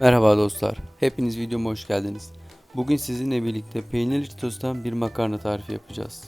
Merhaba dostlar, hepiniz videoma hoş geldiniz. Bugün sizinle birlikte peynirli çitostan bir makarna tarifi yapacağız.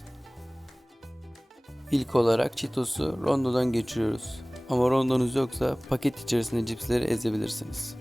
İlk olarak çitosu rondodan geçiriyoruz. Ama rondonuz yoksa paket içerisinde cipsleri ezebilirsiniz.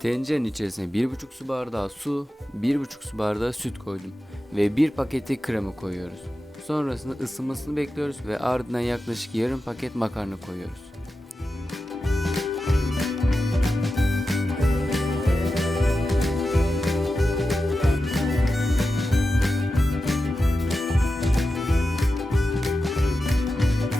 Tencerenin içerisine 1,5 su bardağı su, 1,5 su bardağı süt koydum ve bir paketi krema koyuyoruz. Sonrasında ısınmasını bekliyoruz ve ardından yaklaşık yarım paket makarna koyuyoruz.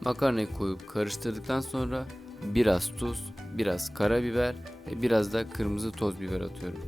Makarnayı koyup karıştırdıktan sonra biraz tuz, biraz karabiber ve biraz da kırmızı toz biber atıyorum.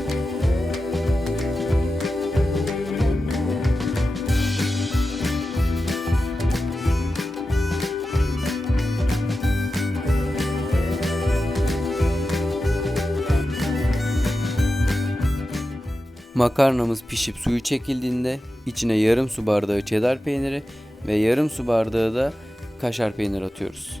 Makarnamız pişip suyu çekildiğinde içine yarım su bardağı cheddar peyniri ve yarım su bardağı da kaşar peynir atıyoruz.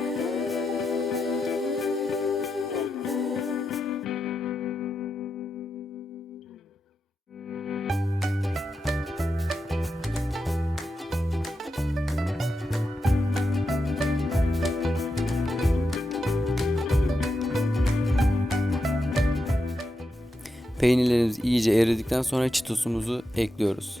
Peynirlerimiz iyice eridikten sonra çitosumuzu ekliyoruz.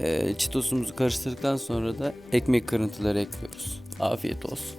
E, çitosumuzu karıştırdıktan sonra da ekmek kırıntıları ekliyoruz. Afiyet olsun.